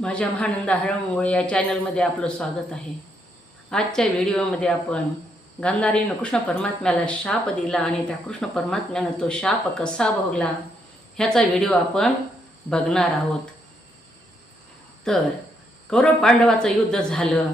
माझ्या महानंदा हरमुळे या चॅनलमध्ये आपलं स्वागत आहे. आजच्या व्हिडिओमध्ये आपण गांधारीनं कृष्ण परमात्म्याला शाप दिला आणि त्या कृष्ण परमात्म्यानं तो शाप कसा भोगला ह्याचा व्हिडिओ आपण बघणार आहोत. तर कौरव पांडवाचं युद्ध झालं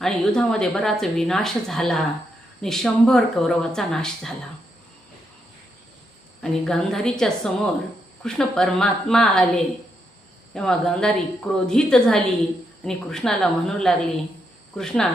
आणि युद्धामध्ये बराच विनाश झाला आणि शंभर कौरवाचा नाश झाला. आणि गांधारीच्या समोर कृष्ण परमात्मा आले. तेव्हा गांधारी क्रोधित झाली आणि कृष्णाला म्हणू लागली कृष्णा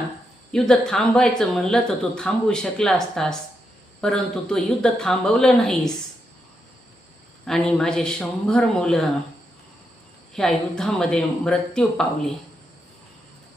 युद्ध थांबवायचं म्हणलं तर तू थांबवू शकला असतास परंतु तो युद्ध थांबवलं नाहीस. आणि माझे शंभर मुलं ह्या युद्धामध्ये मृत्यू पावले.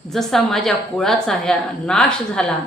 जसा माझ्या कुळाचा ह्या नाश झाला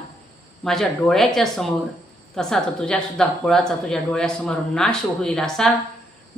माझ्या डोळ्याच्या समोर तसा तर तुझ्यासुद्धा कुळाचा तुझ्या डोळ्यासमोर नाश होईल असा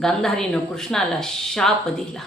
गांधारीनं कृष्णाला शाप दिला.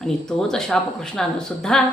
आणि तोच शापकृष्णानं सुद्धा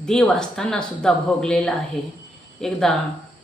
देव असताना सुद्धा भोगलेला आहे. एकदा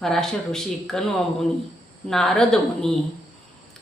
पराशर ऋषी कण्व मुनी नारद मुनी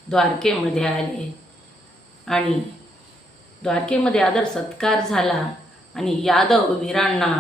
द्वारकेमध्ये आले आणि द्वारकेमध्ये आदर सत्कार झाला आणि यादव वीरांना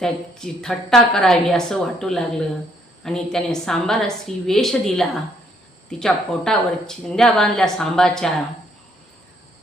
त्याची थट्टा करावी असं वाटू लागलं आणि त्याने सांबाला श्रीवेश दिला. तिच्या पोटावर चिंद्या बांधल्या सांबाच्या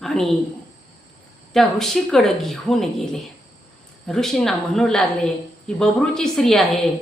आणि त्या ऋषीकडं घेऊन गेले. ऋषींना म्हणू लागले ही बबरूची स्त्री आहे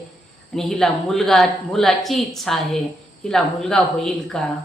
आणि हिला मुलगा मुलाची इच्छा आहे. हिला मुलगा होईल का?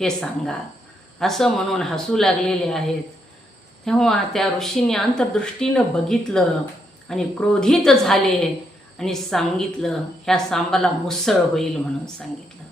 हे सांगा. असं म्हणून हसू लागलेले आहेत. तेव्हा त्या ऋषींनी अंतर्दृष्टीनं बघितलं आणि क्रोधित झाले आणि सांगितलं ह्या सांबाला मुसळ होईल म्हणून सांगितलं.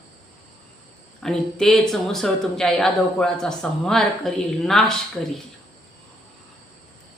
आणि तेच मुसळ तुमच्या यादव कुळाचा संहार करील नाश करील.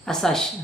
असा श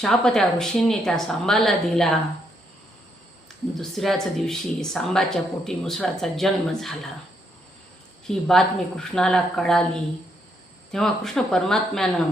शाप त्या ऋषींनी त्या सांबाला दिला. दुसऱ्याच दिवशी सांबाच्या पोटी मुसळाचा जन्म झाला. ही बातमी कृष्णाला कळाली. तेव्हा कृष्ण परमात्म्यानं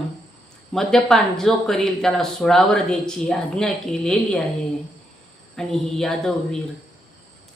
मद्यपान जो करील त्याला सोळावर द्यायची आज्ञा केलेली आहे. आणि ही यादववीर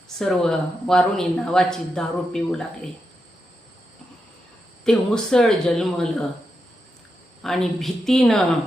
सर्व वारुणी नावाची दारू पिऊ लागले. ते मुसळ जन्मलं आणि भीतीनं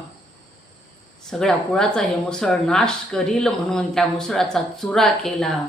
सगळ्या कुळाचा हे मुसळ नाश करील म्हणून त्या मुसळाचा चुरा केला.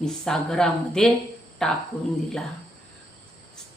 आणि सागरामध्ये टाकून दिला.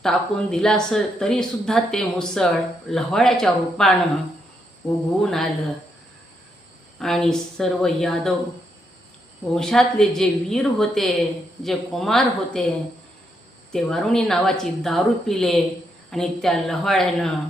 टाकून दिला असं तरीसुद्धा ते मुसळ लव्हाळ्याच्या रूपानं उगवून आलं. आणि सर्व यादव वंशातले जे वीर होते जे कुमार होते ते वारुणी नावाची दारू पिले आणि त्या लव्हाळ्यानं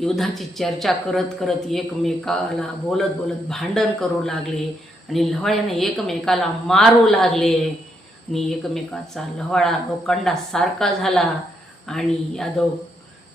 युद्धाची चर्चा करत करत एकमेकाला बोलत बोलत भांडण करू लागले आणि लव्हाळ्याने एकमेकाला मारू लागले. आणि एकमेकाचा लव्हाळा लोखंडासारखा झाला आणि यादव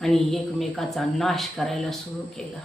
आणि एकमेकाचा नाश करायला सुरू केला.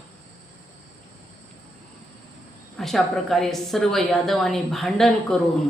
अशा प्रकारे सर्व यादवांनी भांडण करून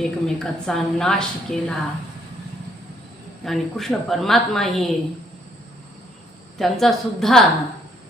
एकमेकाचा नाश केला. आणि कृष्ण परमात्माही ही सुद्धा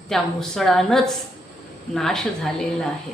त्या मुसळानंच नाश झालेला आहे.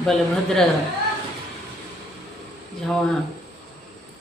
बलभद्र जेव्हा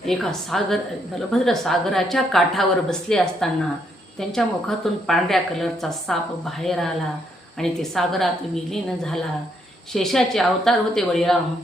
एका सागर बलभद्र सागराच्या काठावर बसले असताना त्यांच्या मुखातून पांढऱ्या कलरचा साप बाहेर आला आणि ते सागरात विलीन झाला. शेषाचे अवतार होते बळीराम.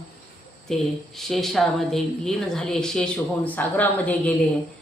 ते शेषामध्ये विलीन झाले शेष होऊन सागरामध्ये गेले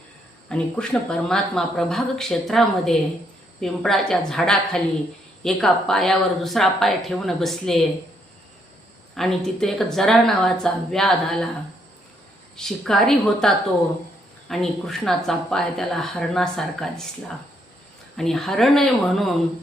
आणि कृष्ण परमात्मा प्रभाग क्षेत्रामध्ये पिंपळाच्या झाडाखाली एका पायावर दुसरा पाय ठेवून बसले. आणि तिथे एक जरा नावाचा व्याध आला. शिकारी होता तो आणि कृष्णाचा पाय त्याला हरणासारखा दिसला. आणि हरण म्हणून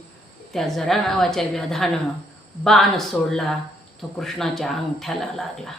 त्या जरा नावाच्या व्याधानं बाण सोडला. तो कृष्णाच्या अंगठ्याला लागला.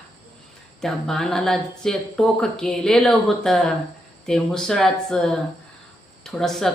त्या बाणाला जे टोक केलेलं होतं ते मुसळाचं थोडंसं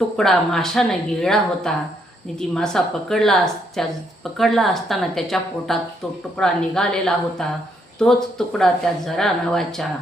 तुकडा माशानं गिळला होता. आणि ती मासा पकडला अस त्या पकडला असताना त्याच्या पोटात तो तुकडा निघालेला होता. तोच तुकडा त्या जरा नावाच्या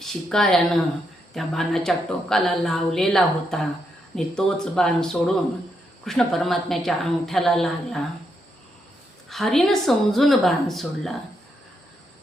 शिकाऱ्यानं त्या बाणाच्या टोकाला लावलेला होता. आणि तोच बाण सोडून कृष्ण परमात्म्याच्या अंगठ्याला लागला. हरीनं समजून बाण सोडला.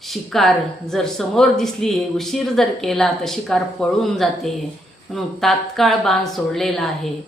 शिकार जर समोर दिसली उशीर जर केला तर शिकार पळून जाते. म्हणून तात्काळ बाण सोडलेला आहे.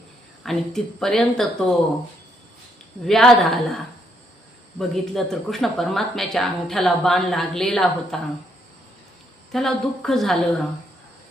आणि तिथपर्यंत तो व्याध आला. बघितलं तर कृष्ण परमात्म्याच्या अंगठ्याला बाण लागलेला होता. त्याला दुःख झालं.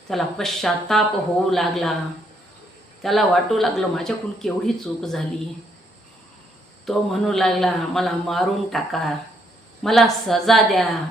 त्याला पश्चाताप होऊ लागला. त्याला वाटू लागलं माझ्याकडून केवढी चूक झाली. तो म्हणू लागला मला मारून टाका. मला सजा द्या.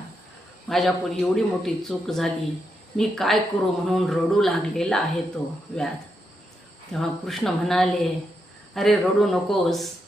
माझ्याकडून एवढी मोठी चूक झाली. मी काय करू म्हणून रडू लागलेला आहे तो व्याध. तेव्हा कृष्ण म्हणाले अरे रडू नकोस.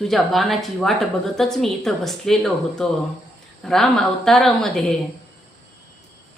तुझ्या बाणाची वाट बघतच मी इथं बसलेलो होतो. राम अवतारामध्ये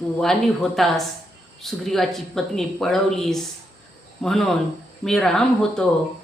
तू वाली होतास. सुग्रीवाची पत्नी पळवलीस. म्हणून मी राम होतो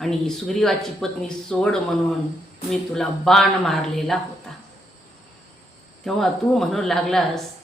आणि सुग्रीवाची पत्नी सोड म्हणून मी तुला बाण मारलेला होता. तेव्हा तू म्हणू लागलास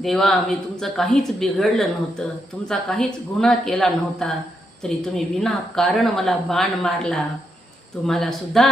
देवा मी तुमचं काहीच बिघडलं नव्हतं तुमचा काहीच गुन्हा केला नव्हता तरी तुम्ही विना कारण मला बाण मारला. तुम्हाला सुद्धा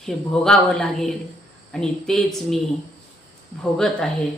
हे भोगावं लागेल आणि तेच मी भोगत आहे.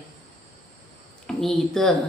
मी इथं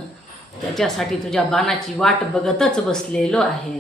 त्याच्यासाठी तुझ्या बाणाची वाट बघतच बसलेलो आहे.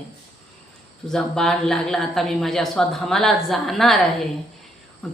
तुझा बाण लागला आता मी माझ्या स्वधामाला जाणार आहे.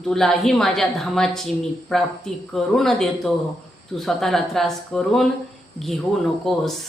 तुलाही माझ्या धामाची मी प्राप्ती करून देतो. तू स्वतःला त्रास करून घेऊ नकोस.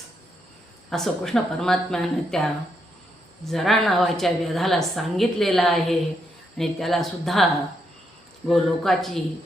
असं कृष्ण परमात्म्यानं त्या जरा नावाच्या वेधाला सांगितलेलं आहे आणि त्यालासुद्धा गोलोकाची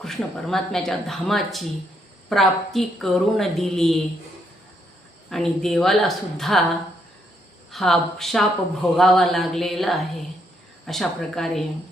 कृष्ण परमात्म्याच्या धामाची प्राप्ती करून दिली. आणि देवालासुद्धा हा शाप भोगावा लागलेला आहे. अशा प्रकारे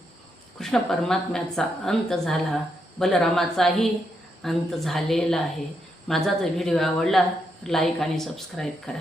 कृष्ण परमात्म्याचा अंत झाला. बलरामाचाही अंत झालेला आहे. माझा जर व्हिडिओ आवडला लाईक आणि सबस्क्राईब करा.